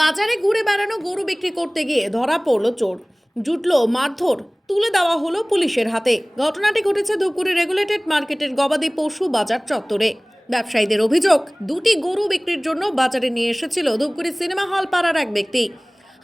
বাজারে ঘুরে বেড়ানো গরু বিক্রি করতে গিয়ে ধরা পড়ল চোর। জুটল মারধর, তুলে দেওয়া হলো পুলিশের হাতে। ঘটনাটি ঘটেছে ধূপগুড়ি রেগুলেটেড মার্কেটের গবাদি পশু বাজার চত্বরে। ব্যবসায়ীদের অভিযোগ, দুটি গরু বিক্রির জন্য বাজারে নিয়ে এসেছিল ধূপগুড়ি সিনেমা হল পাড়ার এক ব্যক্তি।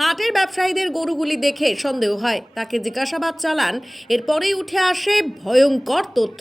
হাটের ব্যবসায়ীদের গরুগুলি দেখে সন্দেহ হয়, তাকে জিজ্ঞাসাবাদ চালান, এরপরেই উঠে আসে ভয়ঙ্কর তথ্য।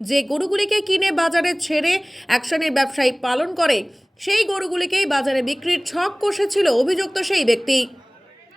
যে গরুগুলিকে কিনে বাজারে ছেড়ে অ্যাকশনের ব্যবসায়ী পালন করে, সেই গরুগুলিকেই বাজারে বিক্রির ছক কষেছিল অভিযুক্ত সেই ব্যক্তি।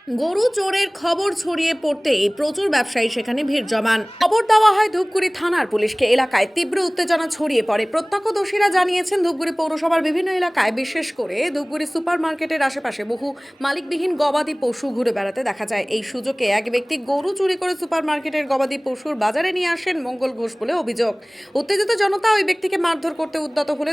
গরু চোরের খবর ছড়িয়ে পড়তেই প্রচুর ব্যবসায়ী সেখানে ভিড় জমান। খবর দেওয়া হয় ধূপগুড়ি থানার পুলিশকে। এলাকায় তীব্র উত্তেজনা ছড়িয়ে পড়ে। প্রত্যক্ষদর্শীরা জানিয়েছেন, ধূপগুড়ি পৌরসভার বিভিন্ন এলাকায় বিশেষ করে ধূপগুড়ি সুপার মার্কেটের আশেপাশে বহু মালিকবিহীন গবাদি পশু ঘুরে বেড়াতে দেখা যায়। এই সুযোগে এক ব্যক্তি গরু চুরি করে সুপার মার্কেটের গবাদি পশুর বাজারে নিয়ে আসেন মঙ্গল ঘোষ বলে অভিযোগ। উত্তেজিত জনতা ওই ব্যক্তিকে মারধর করতে উদ্যত হলে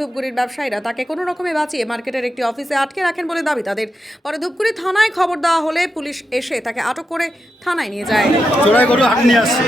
ধূপগুড়ির ব্যবসায়ীরা তাকে কোনো রকমে বাঁচিয়ে মার্কেটের একটি অফিসে আটকে রাখেন বলে দাবি তাদের। পরে ধূপগুড়ি থানায় খবর দেওয়া হলে পুলিশ এসে তাকে আটক করে থানায় নিয়ে যায়। চোরাই গরু হাট নিয়ে আসছে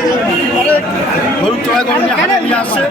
গরু চোরাই গরু নিয়ে হাটে নিয়ে আসছে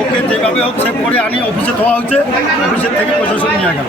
ওকে যেভাবে হোক সেভ করে আনি অফিসে ধোয়া হয়েছে। অফিসের থেকে প্রশাসন নিয়ে গেল।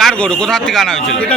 কার গরু? কোথা থেকে আনা হয়েছিল? এটা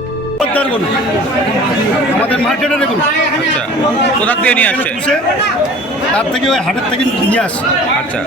আমাদের আচ্ছা কোথা থেকে নিয়ে আসছে? তার থেকে ওই হাটের থেকে নিয়ে আসছে। আচ্ছা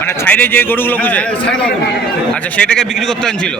মানে সাইডে যে গরুগুলো বুঝে হ্যাঁ, আচ্ছা সেটাকে বিক্রি করতে আনছিল?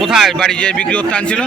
কোথায় বাড়ি যে বিক্রি করতে আনছিল?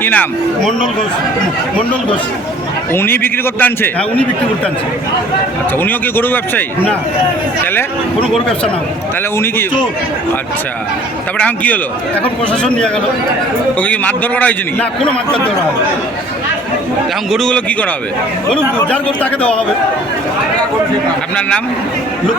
কি নাম? মন্ডল ঘোষ মন্ডল ঘোষ। উনি বিক্রি করতে আনছে? হ্যাঁ উনি বিক্রি করতে আনছে। আচ্ছা উনিও কি গরু ব্যবসায়ী? না। তাহলে? কোনো গরু ব্যবসা না। তাহলে উনি কি? আচ্ছা তারপরে এখন কি হলো? এখন প্রশাসন নিয়ে গেল। ওকে কি মারধর করা হয়েছে না কোনো মাত্রা দেওয়া হবে এখন গরুগুলো কি করা হবে? গরু যার গরু তাকে দেওয়া হবে। আপনার নাম? লোক